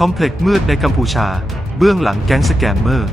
คอมเพล็กซ์มืดในกัมพูชา เบื้องหลังแก๊งสแกมเมอร์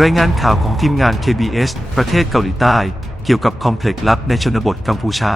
รายงานข่าวของทีมงาน KBS ประเทศเกาหลีใต้ เกี่ยวกับคอมเพล็กซ์ลับในชนบทกัมพูชา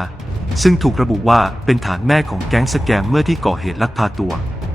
ซึ่งถูกระบุว่าเป็นฐานแม่ของแก๊งสแกมเมอร์ที่ก่อเหตุลักพาตัว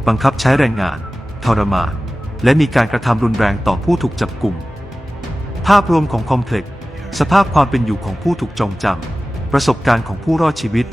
บังคับใช้แรงงาน ทรมาน และมีการกระทำรุนแรงต่อผู้ถูกจับกลุ่ม ภาพรวมของคอมเพล็กซ์สภาพความเป็นอยู่ของผู้ถูกจองจำประสบการณ์ของผู้รอดชีวิต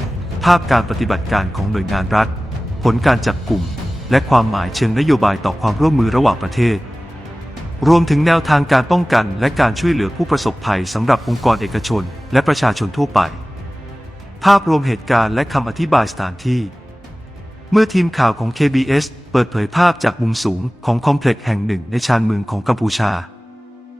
ภาพการปฏิบัติการของหน่วยงานรัฐ ผลการจับกลุ่ม และความหมายเชิงนโยบายต่อความร่วมมือระหว่างประเทศ รวมถึงแนวทางการป้องกันและการช่วยเหลือผู้ประสบภัยสำหรับองค์กรเอกชน และประชาชนทั่วไป ภาพรวมเหตุการณ์และคำอธิบายสถานที่ เมื่อทีมข่าวของ KBS เปิดเผยภาพจากมุมสูงของคอมเพล็กซ์แห่งหนึ่งในชานเมืองของกัมพูชา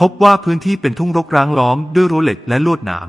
พบว่าพื้นที่เป็นทุ่งรกร้างล้อมด้วยรั้วเหล็กและลวดหนาม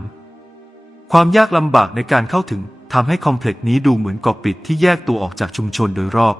ความยากลำบากในการเข้าถึงทำให้คอมเพล็กซ์นี้ดูเหมือนเกาะปิดที่แยกตัวออกจากชุมชนโดยรอบ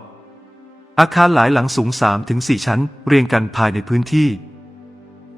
อาคารหลายหลังสูง 3-4 ชั้น เรียงกันภายในพื้นที่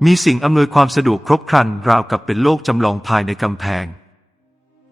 มีสิ่งอำนวยความสะดวกครบครันราวกับเป็นโลกจำลองภายในกำแพง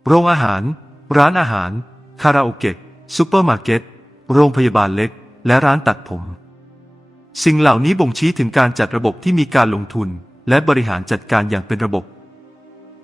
โรงอาหาร ร้านอาหาร คาราโอเกะซูเปอร์มาร์เก็ต โรงพยาบาลเล็ก และร้านตัดผม สิ่งเหล่านี้บ่งชี้ถึงการจัดระบบที่มีการลงทุน และบริหารจัดการอย่างเป็นระบบ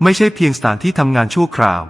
ไม่ใช่เพียงสถานที่ทำงานชั่วคราว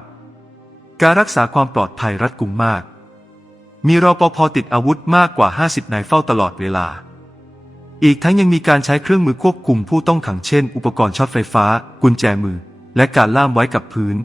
การรักษาความปลอดภัยรัดกุมมาก มีรอปภติดอาวุธมากกว่า 50 นายเฝ้าตลอดเวลา อีกทั้งยังมีการใช้เครื่องมือควบคุมผู้ต้องขังเช่น อุปกรณ์ช็อตไฟฟ้า กุญแจมือ และการล่ามไว้กับพื้น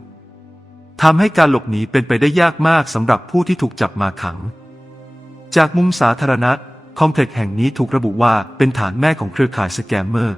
ทำให้การหลบหนีเป็นไปได้ยากมากสำหรับผู้ที่ถูกจับมาขัง จากมุมสาธารณะ คอมเพล็กซ์แห่งนี้ถูกระบุว่าเป็นฐานแม่ของเครือข่ายสแกมเมอร์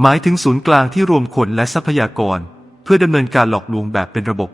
หมายถึงศูนย์กลางที่รวมคนและทรัพยากร เพื่อดำเนินการหลอกลวงแบบเป็นระบบ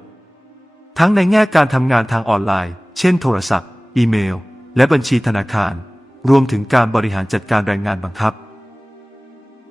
ทั้งในแง่การทำงานทางออนไลน์ เช่นโทรศัพท์ อีเมล และบัญชีธนาคาร รวมถึงการบริหารจัดการแรงงานบังคับ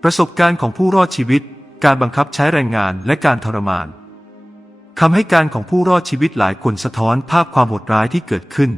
ประสบการณ์ของผู้รอดชีวิต การบังคับใช้แรงงานและการทรมานคำให้การของผู้รอดชีวิตหลายคนสะท้อนภาพความโหดร้ายที่เกิดขึ้น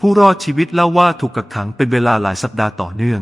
ผู้รอดชีวิตเล่าว่าถูกกักขังเป็นเวลาหลายสัปดาห์ต่อเนื่อง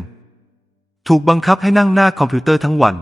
ถูกบังคับให้นั่งหน้าคอมพิวเตอร์ทั้งวัน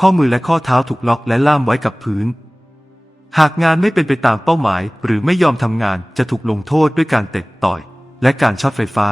ข้อมือและข้อเท้าถูกล็อกและล่ามไว้กับพื้น หากงานไม่เป็นไปตามเป้าหมาย หรือไม่ยอมทำงานจะถูกลงโทษด้วยการเตะต่อย และการช็อตไฟฟ้า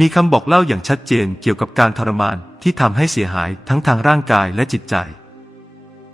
มีคำบอกเล่าอย่างชัดเจนเกี่ยวกับการทรมานที่ทำให้เสียหายทั้งทางร่างกายและจิตใจ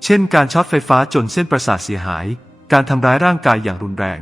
เช่น การช็อตไฟฟ้าจนเส้นประสาทเสียหาย การทำร้ายร่างกายอย่างรุนแรง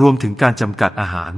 รวมถึงการจำกัดอาหาร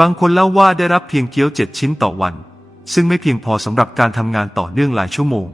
บางคนเล่าว่าได้รับเพียงเกี๊ยวเจ็ดชิ้นต่อวัน ซึ่งไม่เพียงพอสำหรับการทำงานต่อเนื่องหลายชั่วโมง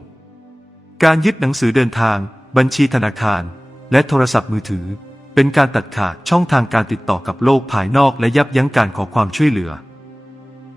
การยึดหนังสือเดินทาง บัญชีธนาคาร และโทรศัพท์มือถือ เป็นการตัดขาดช่องทางการติดต่อกับโลกภายนอกและยับยั้งการขอความช่วยเหลือ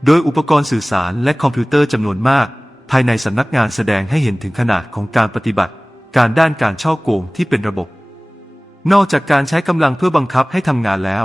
โดยอุปกรณ์สื่อสารและคอมพิวเตอร์จำนวนมาก ภายในสำนักงานแสดงให้เห็นถึงขนาดของการปฏิบัติ การด้านการช่อโกงที่เป็นระบบ นอกจากการใช้กำลังเพื่อบังคับให้ทำงานแล้ว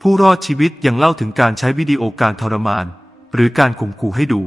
ผู้รอดชีวิตยังเล่าถึงการใช้วิดีโอการทรมาน หรือการข่มขู่ให้ดู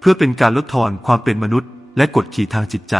เพื่อเป็นการลดทอนความเป็นมนุษย์ และกดขี่ทางจิตใจ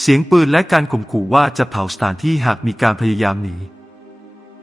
เสียงปืนและการข่มขู่ว่าจะเผาสถานที่หากมีการพยายามหนี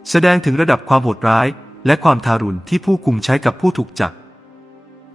แสดงถึงระดับความโหดร้าย และความทารุณที่ผู้คุมใช้กับผู้ถูกจับ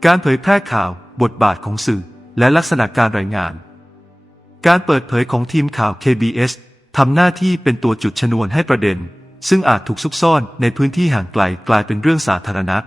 การเผยแพร่ข่าว บทบาทของสื่อ และลักษณะการรายงาน การเปิดเผยของทีมข่าว KBS ทำหน้าที่เป็นตัวจุดชนวนให้ประเด็น ซึ่งอาจถูกซุกซ่อนในพื้นที่ห่างไกลกลายเป็นเรื่องสาธารณะ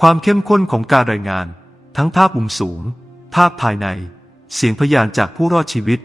ความเข้มข้นของการรายงาน ทั้งภาพมุมสูง ภาพภายใน เสียงพยานจากผู้รอดชีวิต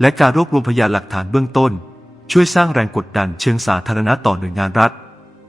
และการรวบรวมพยานหลักฐานเบื้องต้น ช่วยสร้างแรงกดดันเชิงสาธารณะต่อหน่วยงานรัฐ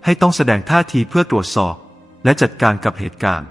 ให้ต้องแสดงท่าทีเพื่อตรวจสอบ และจัดการกับเหตุการณ์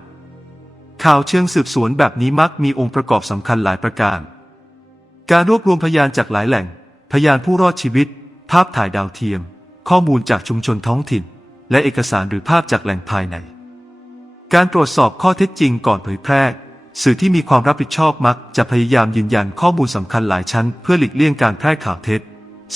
ข่าวเชิงสืบสวนแบบนี้มักมีองค์ประกอบสำคัญหลายประการ การรวบรวมพยานจากหลายแหล่ง พยานผู้รอดชีวิต ภาพถ่ายดาวเทียม ข้อมูลจากชุมชนท้องถิ่น และเอกสารหรือภาพจากแหล่งภายใน การตรวจสอบข้อเท็จจริงก่อนเผยแพร่ สื่อที่มีความรับผิดชอบมัก จะพยายามยืนยันข้อมูลสำคัญหลายชั้น เพื่อหลีกเลี่ยงการแพร่ข่าวเท็จ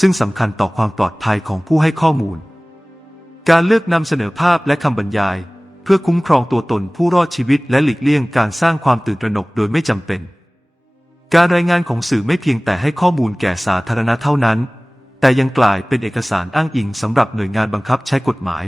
ซึ่งสำคัญต่อความปลอดภัยของผู้ให้ข้อมูล การเลือกนำเสนอภาพและคำบรรยาย เพื่อคุ้มครองตัวตนผู้รอดชีวิต และหลีกเลี่ยงการสร้างความตื่นตระหนกโดยไม่จำเป็น การรายงานของสื่อไม่เพียงแต่ให้ข้อมูลแก่สาธารณะเท่านั้น แต่ยังกลายเป็นเอกสารอ้างอิงสำหรับหน่วยงานบังคับใช้กฎหมาย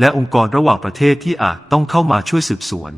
และองค์กรระหว่างประเทศที่อาจต้องเข้ามาช่วยสืบสวน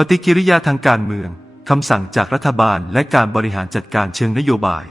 ปฏิกิริยาทางการเมืองคำสั่งจากรัฐบาลและการบริหารจัดการเชิงนโยบาย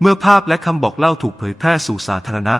เมื่อภาพและคำบอกเล่าถูกเผยแพร่สู่สาธารณะ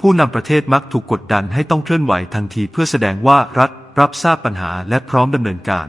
ผู้นำประเทศมักถูกกดดันให้ต้องเคลื่อนไหวทันทีเพื่อแสดงว่ารัฐรับทราบปัญหาและพร้อมดำเนินการ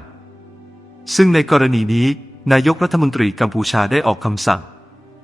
ซึ่งในกรณีนี้ นายกรัฐมนตรีกัมพูชาได้ออกคำสั่ง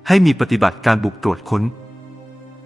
ให้มีปฏิบัติการบุกตรวจค้น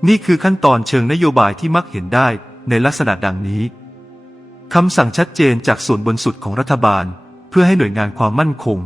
นี่คือขั้นตอนเชิงนโยบายที่มักเห็นได้ในลักษณะดังนี้ คำสั่งชัดเจนจากส่วนบนสุดของรัฐบาล เพื่อให้หน่วยงานความมั่นคง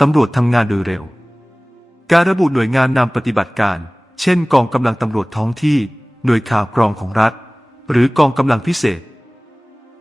ตำรวจทำงานโดยเร็ว การระบุหน่วยงานนำปฏิบัติการ เช่น กองกำลังตำรวจท้องที่ หน่วยข่าวกรองของรัฐ หรือกองกำลังพิเศษ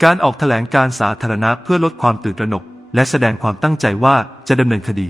การออกแถลงการสาธารณะเพื่อลดความตื่นตระหนก และแสดงความตั้งใจว่าจะดำเนินคดี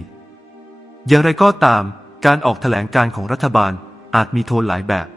อย่างไรก็ตาม การออกแถลงการของรัฐบาลอาจมีโทนหลายแบบ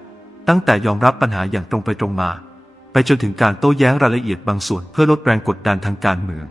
ตั้งแต่ยอมรับปัญหาอย่างตรงไปตรงมา ไปจนถึงการโต้แย้งรายละเอียดบางส่วนเพื่อลดแรงกดดันทางการเมือง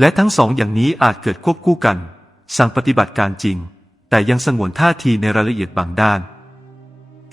และทั้งสองอย่างนี้อาจเกิดควบคู่กัน สั่งปฏิบัติการจริง แต่ยังสงวนท่าทีในรายละเอียดบางด้าน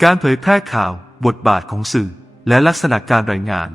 การเผยแพร่ข่าว บทบาทของสื่อ และลักษณะการรายงาน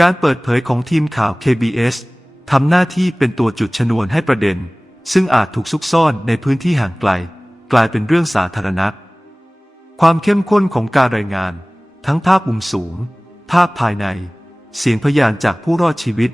การเปิดเผยของทีมข่าว KBS ทำหน้าที่เป็นตัวจุดชนวนให้ประเด็น ซึ่งอาจถูกซุกซ่อนในพื้นที่ห่างไกล กลายเป็นเรื่องสาธารณะ ความเข้มข้นของการรายงาน ทั้งภาพมุมสูง ภาพภายใน เสียงพยานจากผู้รอดชีวิต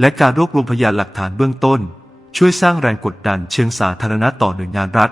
และการรวบรวมพยานหลักฐานเบื้องต้น ช่วยสร้างแรงกดดันเชิงสาธารณะต่อหน่วยงานรัฐ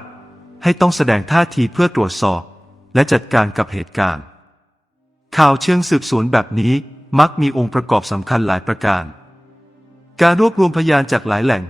ให้ต้องแสดงท่าทีเพื่อตรวจสอบ และจัดการกับเหตุการณ์ ข่าวเชิงสืบสวนแบบนี้มักมีองค์ประกอบสำคัญหลายประการ การรวบรวมพยานจากหลายแหล่ง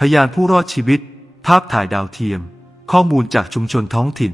พยานผู้รอดชีวิต ภาพถ่ายดาวเทียม ข้อมูลจากชุมชนท้องถิ่น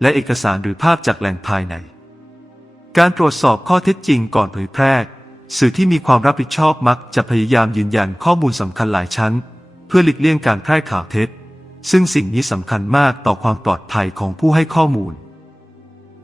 และเอกสารหรือภาพจากแหล่งภายใน การตรวจสอบข้อเท็จจริงก่อนเผยแพร่ สื่อที่มีความรับผิดชอบมักจะพยายามยืนยันข้อมูลสำคัญหลายชั้น เพื่อหลีกเลี่ยงการแพร่ข่าวเท็จ ซึ่งสิ่งนี้สำคัญมากต่อความปลอดภัยของผู้ให้ข้อมูล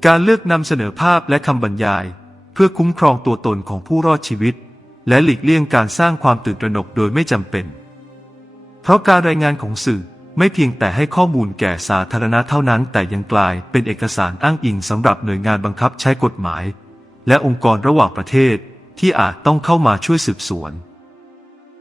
การเลือกนำเสนอภาพและคำบรรยาย เพื่อคุ้มครองตัวตนของผู้รอดชีวิต และหลีกเลี่ยงการสร้างความตื่นตระหนกโดยไม่จำเป็น เพราะการรายงานของสื่อ ไม่เพียงแต่ให้ข้อมูลแก่สาธารณะเท่านั้น แต่ยังกลายเป็นเอกสารอ้างอิงสำหรับหน่วยงานบังคับใช้กฎหมาย และองค์กรระหว่างประเทศที่อาจต้องเข้ามาช่วยสืบสวน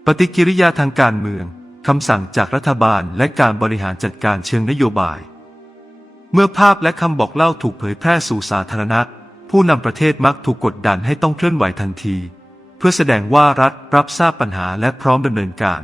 ปฏิกิริยาทางการเมืองคำสั่งจากรัฐบาลและการบริหารจัดการเชิงนโยบาย เมื่อภาพและคำบอกเล่าถูกเผยแพร่สู่สาธารณะ ผู้นำประเทศมักถูกกดดันให้ต้องเคลื่อนไหวทันที เพื่อแสดงว่ารัฐรับทราบปัญหาและพร้อมดำเนินการ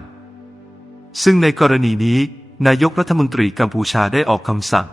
ซึ่งในกรณีนี้ นายกรัฐมนตรีกัมพูชาได้ออกคำสั่ง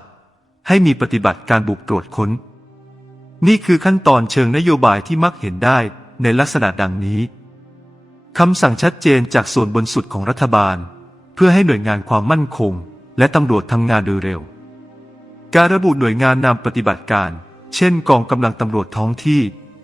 ให้มีปฏิบัติการบุกตรวจค้น นี่คือขั้นตอนเชิงนโยบายที่มักเห็นได้ในลักษณะดังนี้คำสั่งชัดเจนจากส่วนบนสุดของรัฐบาล เพื่อให้หน่วยงานความมั่นคง และตำรวจทำงานโดยเร็ว การระบุหน่วยงานนำปฏิบัติการ เช่น กองกำลังตำรวจท้องที่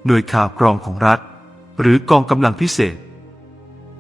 หน่วยข่าวกรองของรัฐ หรือกองกำลังพิเศษ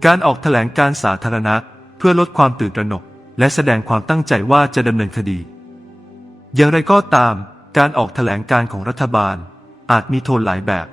การออกแถลงการสาธารณะเพื่อลดความตื่นตระหนก และแสดงความตั้งใจว่าจะดำเนินคดี อย่างไรก็ตาม การออกแถลงการของรัฐบาล อาจมีโทนหลายแบบ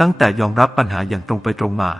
ตั้งแต่ยอมรับปัญหาอย่างตรงไปตรงมา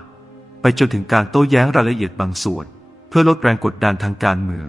ไปจนถึงการโต้แย้งรายละเอียดบางส่วน เพื่อลดแรงกดดันทางการเมือง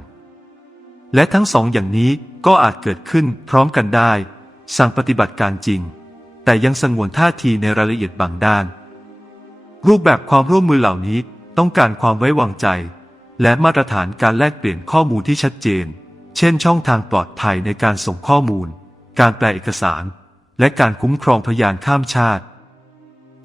และทั้งสองอย่างนี้ก็อาจเกิดขึ้นพร้อมกันได้ สั่งปฏิบัติการจริง แต่ยังสงวนท่าทีในรายละเอียดบางด้าน รูปแบบความร่วมมือเหล่านี้ต้องการความไว้วางใจ และมาตรฐานการแลกเปลี่ยนข้อมูลที่ชัดเจน เช่นช่องทางปลอดภัยในการส่งข้อมูล การแปลเอกสาร และการคุ้มครองพยานข้ามชาติ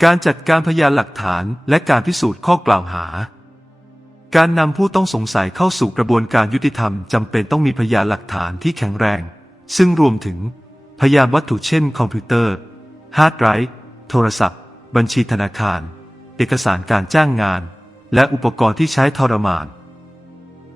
การจัดการพยานหลักฐานและการพิสูจน์ข้อกล่าวหา การนำผู้ต้องสงสัยเข้าสู่กระบวนการยุติธรรมจำเป็นต้องมีพยานหลักฐานที่แข็งแรง ซึ่งรวมถึง พยานวัตถุเช่น คอมพิวเตอร์ฮาร์ดไดรฟ์โทรศัพท์ บัญชีธนาคาร เอกสารการจ้างงาน และอุปกรณ์ที่ใช้ทรมาน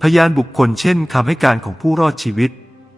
พยานบุคคลเช่นคำให้การของผู้รอดชีวิต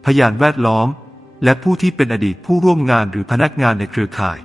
พยานแวดล้อม และผู้ที่เป็นอดีตผู้ร่วมงานหรือพนักงานในเครือข่าย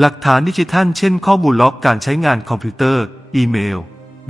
หลักฐานดิจิทัล เช่น ข้อมูลล็อกการใช้งานคอมพิวเตอร์ อีเมล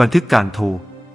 บันทึกการโทร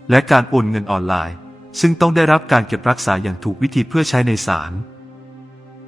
และการโอนเงินออนไลน์ ซึ่งต้องได้รับการเก็บรักษาอย่างถูกวิธีเพื่อใช้ในศาล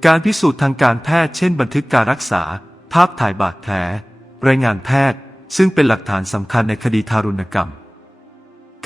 การพิสูจน์ทางการแพทย์ เช่น บันทึกการรักษา ภาพถ่ายบาดแผลรายงานแพทย์ ซึ่งเป็นหลักฐานสำคัญในคดีทารุณกรรม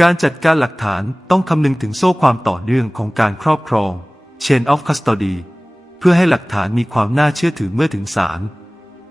การจัดการหลักฐานต้องคำนึงถึงโซ่ความต่อเนื่องของการครอบครอง chain of custody เพื่อให้หลักฐานมีความน่าเชื่อถือเมื่อถึงศาล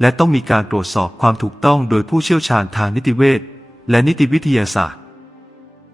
และต้องมีการตรวจสอบความถูกต้องโดยผู้เชี่ยวชาญทางนิติเวชและนิติวิทยาศาสตร์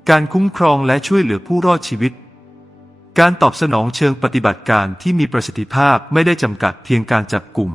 การคุ้มครองและช่วยเหลือผู้รอดชีวิต การตอบสนองเชิงปฏิบัติการที่มีประสิทธิภาพไม่ได้จำกัดเพียงการจับกลุ่ม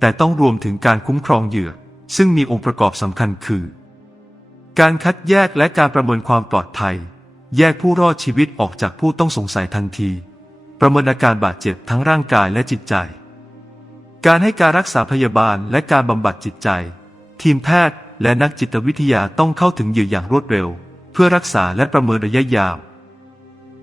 แต่ต้องรวมถึงการคุ้มครองเหยื่อ ซึ่งมีองค์ประกอบสำคัญคือ การคัดแยกและการประเมินความปลอดภัย แยกผู้รอดชีวิตออกจากผู้ต้องสงสัยทันที ประเมินอาการบาดเจ็บทั้งร่างกายและจิตใจ การให้การรักษาพยาบาลและการบำบัดจิตใจ ทีมแพทย์และนักจิตวิทยาต้องเข้าถึงเหยื่ออย่างรวดเร็ว เพื่อรักษาและประเมินระยะยาว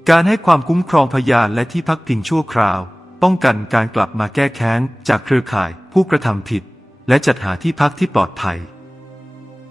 การให้ความคุ้มครองพยานและที่พักพิงชั่วคราว ป้องกันการกลับมาแก้แค้นจากเครือข่ายผู้กระทำผิด และจัดหาที่พักที่ปลอดภัย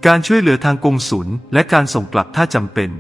การช่วยเหลือทางกงสุลและการส่งกลับถ้าจำเป็น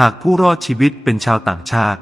หากผู้รอดชีวิตเป็นชาวต่างชาติ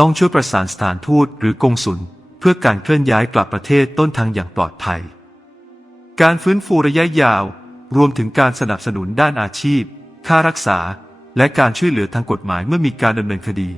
ต้องช่วยประสานสถานทูตหรือกงสุลเพื่อการเคลื่อนย้ายกลับประเทศต้นทางอย่างปลอดภัย การฟื้นฟูระยะยาว รวมถึงการสนับสนุนด้านอาชีพ ค่ารักษา และการช่วยเหลือทางกฎหมายเมื่อมีการดำเนินคดี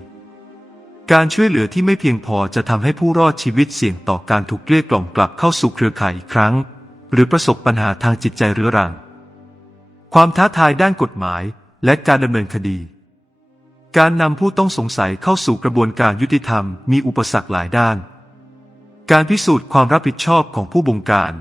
การช่วยเหลือที่ไม่เพียงพอจะทำให้ผู้รอดชีวิตเสี่ยงต่อการถูกเกลี้ยกล่อมกลับเข้าสู่เครือข่ายอีกครั้ง หรือประสบปัญหาทางจิตใจเรื้อรัง ความท้าทายด้านกฎหมายและการดำเนินคดี การนำผู้ต้องสงสัยเข้าสู่กระบวนการยุติธรรมมีอุปสรรคหลายด้าน การพิสูจน์ความรับผิดชอบของผู้บงการ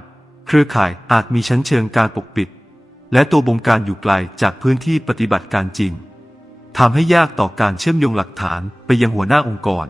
เครือข่ายอาจมีชั้นเชิงการปกปิด และตัวบงการอยู่ไกลจากพื้นที่ปฏิบัติการจริงทำให้ยากต่อการเชื่อมโยงหลักฐานไปยังหัวหน้าองค์กร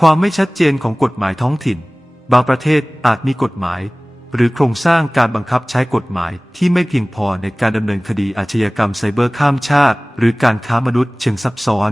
ความไม่ชัดเจนของกฎหมายท้องถิ่น บางประเทศอาจมีกฎหมาย หรือโครงสร้างการบังคับใช้กฎหมายที่ไม่เพียงพอในการดำเนินคดีอาชญากรรมไซเบอร์ข้ามชาติ หรือการค้ามนุษย์เชิงซับซ้อน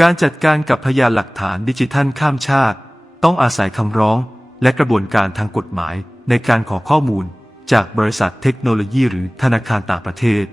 การจัดการกับพยานหลักฐานดิจิทัลข้ามชาติ ต้องอาศัยคำร้อง และกระบวนการทางกฎหมายในการขอข้อมูล จากบริษัทเทคโนโลยีหรือธนาคารต่างประเทศ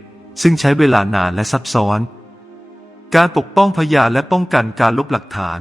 ซึ่งใช้เวลานานและซับซ้อน การปกป้องพยานและป้องกันการลบหลักฐาน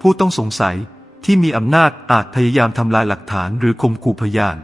ผู้ต้องสงสัย ที่มีอำนาจอาจพยายามทำลายหลักฐานหรือข่มขู่พยาน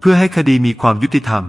เพื่อให้คดีมีความยุติธรรม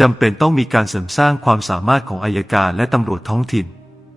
จำเป็นต้องมีการเสริมสร้างความสามารถของอายการและตำรวจท้องถิ่น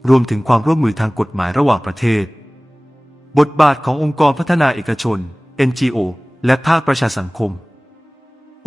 รวมถึงความร่วมมือทางกฎหมายระหว่างประเทศ บทบาทขององค์กรพัฒนาเอกชน NGO และภาคประชาสังคม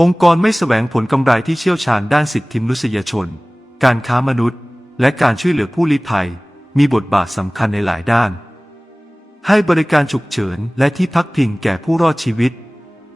องค์กรไม่แสวงผลกำไรที่เชี่ยวชาญด้านสิทธิมนุษยชน การค้ามนุษย์ และการช่วยเหลือผู้ลี้ภัย มีบทบาทสำคัญในหลายด้าน ให้บริการฉุกเฉินและที่พักพิงแก่ผู้รอดชีวิต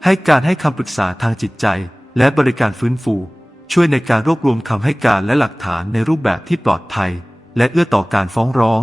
ให้การให้คำปรึกษาทางจิตใจ และบริการฟื้นฟู ช่วยในการรวบรวมคำให้การและหลักฐานในรูปแบบที่ปลอดภัย และเอื้อต่อการฟ้องร้อง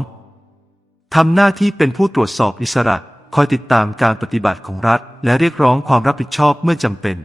ทำหน้าที่เป็นผู้ตรวจสอบอิสระ คอยติดตามการปฏิบัติของรัฐ และเรียกร้องความรับผิดชอบเมื่อจำเป็น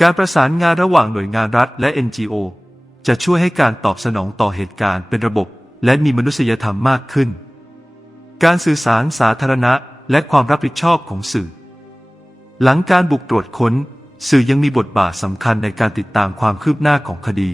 การประสานงานระหว่างหน่วยงานรัฐและ NGO จะช่วยให้การตอบสนองต่อเหตุการณ์เป็นระบบ และมีมนุษยธรรมมากขึ้น การสื่อสารสาธารณะและความรับผิดชอบของสื่อ หลังการบุกตรวจค้น สื่อยังมีบทบาทสำคัญในการติดตามความคืบหน้าของคดี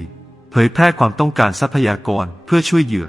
เผยแพร่ความต้องการทรัพยากรเพื่อช่วยเหยื่อ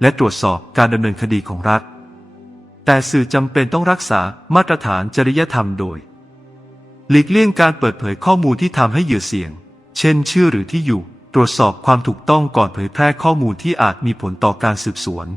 และตรวจสอบการดำเนินคดีของรัฐ แต่สื่อจำเป็นต้องรักษามาตรฐานจริยธรรมโดย หลีกเลี่ยงการเปิดเผยข้อมูลที่ทำให้เหยื่อเสี่ยง เช่น ชื่อหรือที่อยู่ ตรวจสอบความถูกต้องก่อนเผยแพร่ข้อมูลที่อาจมีผลต่อการสืบสวน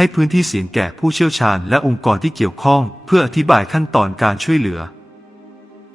ให้พื้นที่เสียงแก่ผู้เชี่ยวชาญและองค์กรที่เกี่ยวข้อง เพื่ออธิบายขั้นตอนการช่วยเหลือ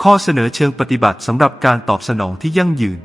ข้อเสนอเชิงปฏิบัติสำหรับการตอบสนองที่ยั่งยืน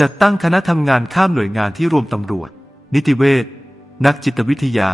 จัดตั้งคณะทำงานข้ามหน่วยงานที่รวมตำรวจ นิติเวชนักจิตวิทยา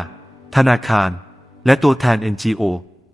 ธนาคาร และตัวแทน NGO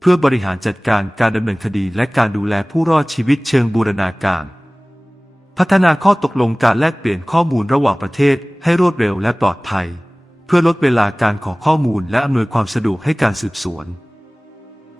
เพื่อบริหารจัดการการดำเนินคดีและการดูแลผู้รอดชีวิตเชิงบูรณาการ พัฒนาข้อตกลงการแลกเปลี่ยนข้อมูลระหว่างประเทศให้รวดเร็วและปลอดภัย พื่อลดเวลาการขอข้อมูลและอำนวยความสะดวกให้การสืบสวน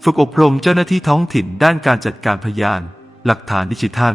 ฝึกอบรมเจ้าหน้าที่ท้องถิ่นด้านการจัดการพยาน หลักฐานดิจิทัล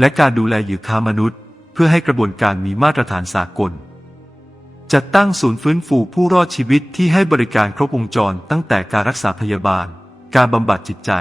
และการดูแลเหยื่อค้ามนุษย์ เพื่อให้กระบวนการมีมาตรฐานสากล จัดตั้งศูนย์ฟื้นฟูผู้รอดชีวิตที่ให้บริการครบวงจรตั้งแต่การรักษาพยาบาล การบำบัดจิตใจ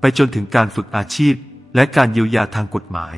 ไปจนถึงการฝึกอาชีพ และการเยียวยาทางกฎหมาย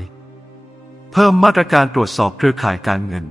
เพิ่มมาตรการตรวจสอบเครือข่ายการเงิน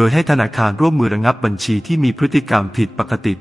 ดยให้ธนาคารร่วมมือระงับบัญชีที่มีพฤติกรรมผิดปกติ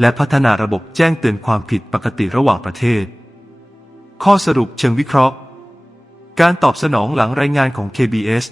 และพัฒนาระบบแจ้งเตือนความผิดปกติระหว่างประเทศ ข้อสรุปเชิงวิเคราะห์ การตอบสนองหลังรายงานของ KBS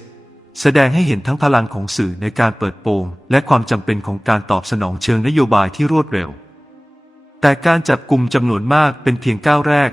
แสดงให้เห็นทั้งพลังของสื่อในการเปิดโปงและความจำเป็นของการตอบสนองเชิงนโยบายที่รวดเร็ว แต่การจับกลุ่มจำนวนมากเป็นเพียงก้าวแรก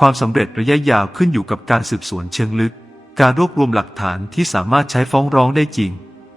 ความสำเร็จระยะยาวขึ้นอยู่กับการสืบสวนเชิงลึก การรวบรวมหลักฐานที่สามารถใช้ฟ้องร้องได้จริง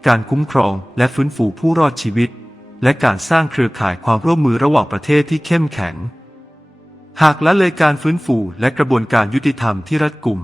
การคุ้มครองและฟื้นฟูผู้รอดชีวิต และการสร้างเครือข่ายความร่วมมือระหว่างประเทศที่เข้มแข็ง หากละเลยการฟื้นฟูและกระบวนการยุติธรรมที่รัดกุม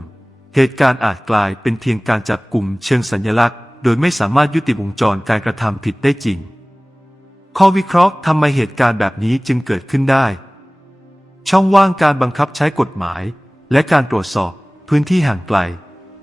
เหตุการณ์อาจกลายเป็นเพียงการจับกลุ่มเชิงสัญลักษณ์ โดยไม่สามารถยุติวงจรการกระทำผิดได้จริง ข้อวิเคราะห์ทำไมเหตุการณ์แบบนี้จึงเกิดขึ้นได้ ช่องว่างการบังคับใช้กฎหมาย และการตรวจสอบพื้นที่ห่างไกล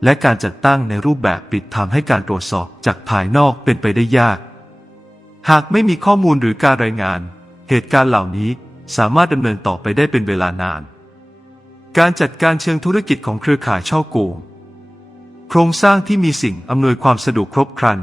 และการจัดตั้งในรูปแบบปิดทำให้การตรวจสอบจากภายนอกเป็นไปได้ยาก หากไม่มีข้อมูลหรือการรายงาน เหตุการณ์เหล่านี้สามารถดำเนินต่อไปได้เป็นเวลานาน การจัดการเชิงธุรกิจของเครือข่ายช่อโกง โครงสร้างที่มีสิ่งอำนวยความสะดวกครบครัน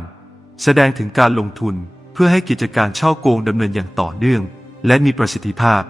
แสดงถึงการลงทุนเพื่อให้กิจการช่อโกงดำเนินอย่างต่อเนื่อง และมีประสิทธิภาพ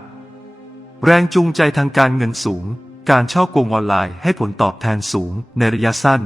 แรงจูงใจทางการเงินสูง การช่อโกงออนไลน์ให้ผลตอบแทนสูงในระยะสั้น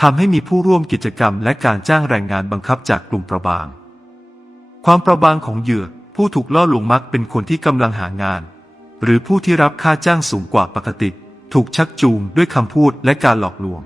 ทำให้มีผู้ร่วมกิจกรรมและการจ้างแรงงานบังคับจากกลุ่มประบาง ความประบางของเหยื่อผู้ถูกล่อลวงมักเป็นคนที่กำลังหางาน หรือผู้ที่รับค่าจ้างสูงกว่าปกติ ถูกชักจูงด้วยคำพูดและการหลอกลวง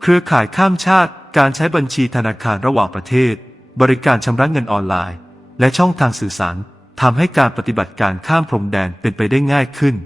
เครือข่ายข้ามชาติ การใช้บัญชีธนาคารระหว่างประเทศ บริการชำระเงินออนไลน์ และช่องทางสื่อสารทำให้การปฏิบัติการข้ามพรมแดนเป็นไปได้ง่ายขึ้น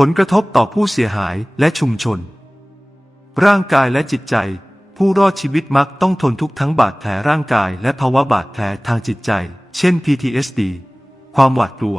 ผลกระทบต่อผู้เสียหายและชุมชน ร่างกายและจิตใจ ผู้รอดชีวิตมักต้องทนทุกข์ทั้งบาดแผลร่างกายและภาวะบาดแผลทางจิตใจ เช่น PTSD ความหวาดกลัว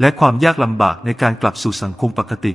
และความยากลำบากในการกลับสู่สังคมปกติ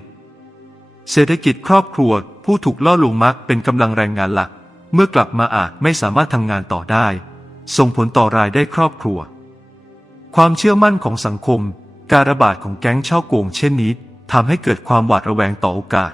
เศรษฐกิจครอบครัว ผู้ถูกล่อลวงมักเป็นกำลังแรงงานหลัก เมื่อกลับมาอาจไม่สามารถทำงานต่อได้ ส่งผลต่อรายได้ครอบครัว ความเชื่อมั่นของสังคม การระบาดของแก๊งเช่อโกงเช่นนี้ ทำให้เกิดความหวาดระแวงต่อโอกาส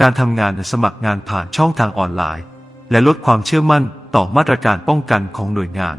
การทำงานสมัครงานผ่านช่องทางออนไลน์ และลดความเชื่อมั่นต่อมาตรการป้องกันของหน่วยงาน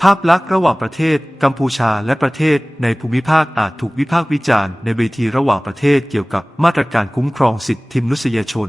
ภาพลักษณ์ระหว่างประเทศ กัมพูชาและประเทศในภูมิภาคอาจถูกวิพากษ์วิจารณ์ในเวทีระหว่างประเทศเกี่ยวกับมาตรการคุ้มครองสิทธิมนุษยชน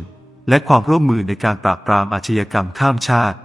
และความร่วมมือในการปราบปรามอาชญากรรมข้ามชาติ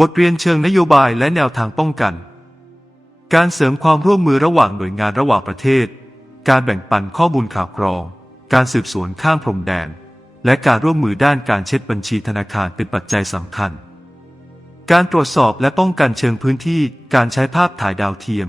บทเรียนเชิงนโยบายและแนวทางป้องกัน การเสริมความร่วมมือระหว่างหน่วยงานระหว่างประเทศ การแบ่งปันข้อมูลข่าวกรอง การสืบสวนข้ามพรมแดน และการร่วมมือด้านการเช็ดบัญชีธนาคารเป็นปัจจัยสำคัญ การตรวจสอบและป้องกันเชิงพื้นที่ การใช้ภาพถ่ายดาวเทียม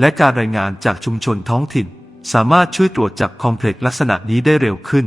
และการรายงานจากชุมชนท้องถิ่น สามารถช่วยตรวจจับคอมเพล็กซ์ลักษณะนี้ได้เร็วขึ้น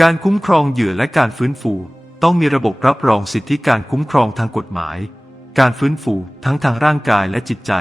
การคุ้มครองเหยื่อและการฟื้นฟูต้องมีระบบรับรองสิทธิการคุ้มครองทางกฎหมาย การฟื้นฟูทั้งทางร่างกายและจิตใจ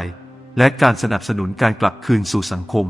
และการสนับสนุนการกลับคืนสู่สังคม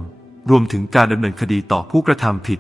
รวมถึงการดำเนินคดีต่อผู้กระทำผิด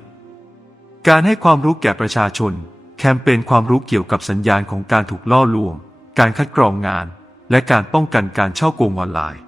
การให้ความรู้แก่ประชาชน แคมเปญความรู้เกี่ยวกับสัญญาณของการถูกล่อลวง การคัดกรองงาน และการป้องกันการช่อโกงออนไลน์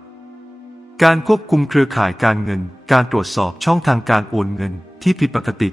การควบคุมเครือข่ายการเงิน การตรวจสอบช่องทางการโอนเงิน ที่ผิดปกติ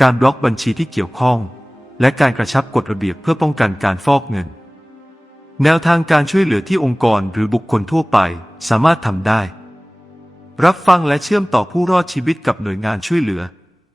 การบล็อกบัญชีที่เกี่ยวข้อง และการกระชับกฎระเบียบเพื่อป้องกันการฟอกเงิน แนวทางการช่วยเหลือที่องค์กรหรือบุคคลทั่วไปสามารถทำได้ รับฟังและเชื่อมต่อผู้รอดชีวิตกับหน่วยงานช่วยเหลือ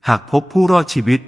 หากพบผู้รอดชีวิต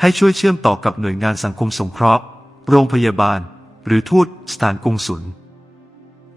ให้ช่วยเชื่อมต่อกับหน่วยงานสังคมสงเคราะห์ โรงพยาบาล หรือทูตสถานกงสุล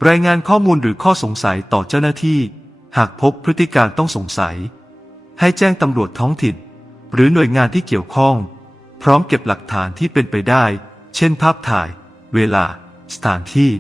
รายงานข้อมูลหรือข้อสงสัยต่อเจ้าหน้าที่ หากพบพฤติการต้องสงสัย ให้แจ้งตำรวจท้องถิ่น หรือหน่วยงานที่เกี่ยวข้อง พร้อมเก็บหลักฐานที่เป็นไปได้ เช่น ภาพถ่าย เวลา สถานที่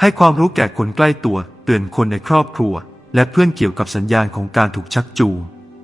ให้ความรู้แก่คนใกล้ตัวเตือนคนในครอบครัว และเพื่อนเกี่ยวกับสัญญาณของการถูกชักจูง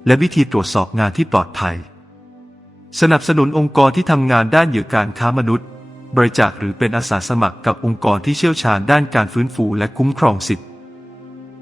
และวิธีตรวจสอบงานที่ปลอดภัย สนับสนุนองค์กรที่ทำงานด้านเหยื่อการค้ามนุษย์ บริจาคหรือเป็นอาสาสมัครกับองค์กรที่เชี่ยวชาญด้านการฟื้นฟูและคุ้มครองสิทธิ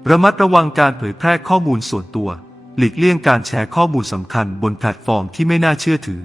ระมัดระวังการเผยแพร่ข้อมูลส่วนตัว หลีกเลี่ยงการแชร์ข้อมูลสำคัญบนแพลตฟอร์มที่ไม่น่าเชื่อถือ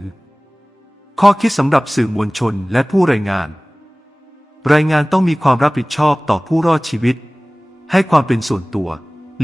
ข้อคิดสำหรับสื่อมวลชนและผู้รายงาน รายงานต้องมีความรับผิดชอบต่อผู้รอดชีวิต ให้ความเป็นส่วนตัว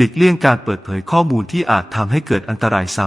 หลีกเลี่ยงการเปิดเผยข้อมูลที่อาจทำให้เกิดอันตรายซ้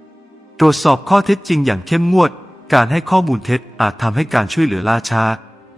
ำ ตรวจสอบข้อเท็จจริงอย่างเข้มงวด การให้ข้อมูลเท็จอาจทำให้การช่วยเหลือล่าช้า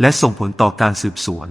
และส่งผลต่อการสืบสวน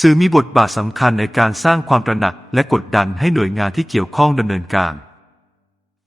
สื่อมีบทบาทสำคัญในการสร้างความตระหนักและกดดันให้หน่วยงานที่เกี่ยวข้องดำเนินการ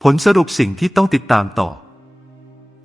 ผลสรุปสิ่งที่ต้องติดตามต่อ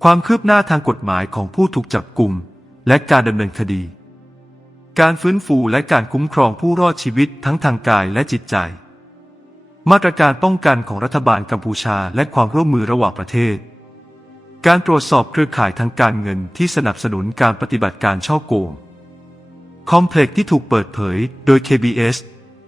ความคืบหน้าทางกฎหมายของผู้ถูกจับกลุ่มและการดำเนินคดี การฟื้นฟูและการคุ้มครองผู้รอดชีวิตทั้งทางกายและจิตใจ มาตรการป้องกันของรัฐบาลกัมพูชาและความร่วมมือระหว่างประเทศ การตรวจสอบเครือข่ายทางการเงินที่สนับสนุนการปฏิบัติการช่อโกง คอมเพล็กซ์ที่ถูกเปิดเผยโดย KBS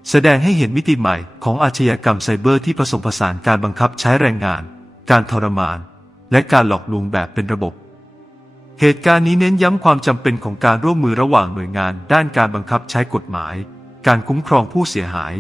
แสดงให้เห็นมิติใหม่ของอาชญากรรมไซเบอร์ที่ผสมผสานการบังคับใช้แรงงาน การทรมาน และการหลอกลวงแบบเป็นระบบ เหตุการณ์นี้เน้นย้ำความจำเป็นของการร่วมมือระหว่างหน่วยงาน ด้านการบังคับใช้กฎหมาย การคุ้มครองผู้เสียหาย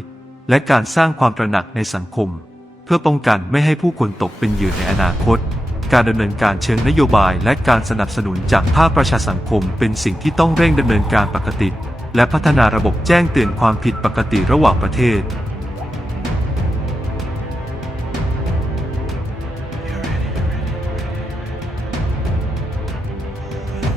และการสร้างความตระหนักในสังคม เพื่อป้องกันไม่ให้ผู้คนตกเป็นเหยื่อในอนาคต การดำเนินการเชิงนโยบายและการสนับสนุนจากภาคประชาสังคม เป็นสิ่งที่ต้องเร่งดำเนินการปกติ และพัฒนาระบบแจ้งเตือนความผิดปกติระหว่างประเทศ